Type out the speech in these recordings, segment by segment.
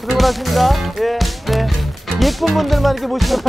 수고들 하십니다. 예, 네. 예쁜 분들만 이렇게 모시고.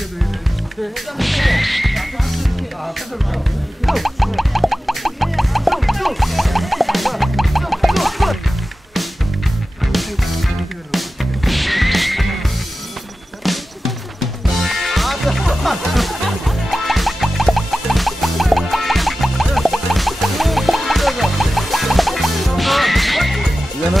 이거는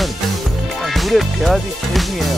물의 배합이 제일 중요해요.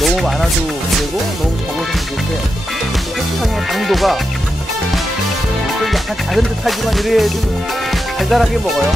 너무 많아도 되고 너무 적어도 문제인데 설탕의 당도가 좀 약간 작은 듯 하지만 이래야 좀 달달하게 먹어요.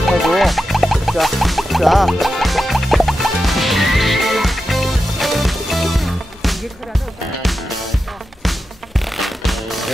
하고 자, 자.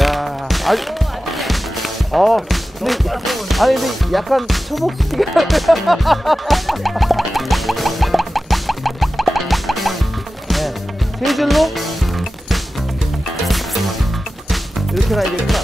야, 아주 어, 근데, 아니, 근데 약간 초복수가. 네, 세 줄로 이렇게 가야 되구나.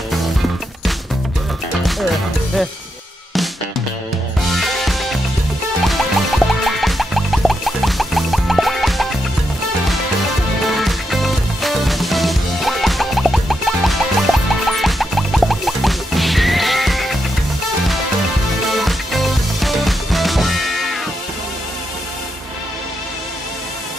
네, 네.